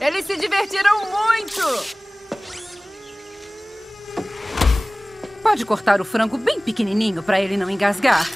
Eles se divertiram muito! Pode cortar o frango bem pequenininho para ele não engasgar?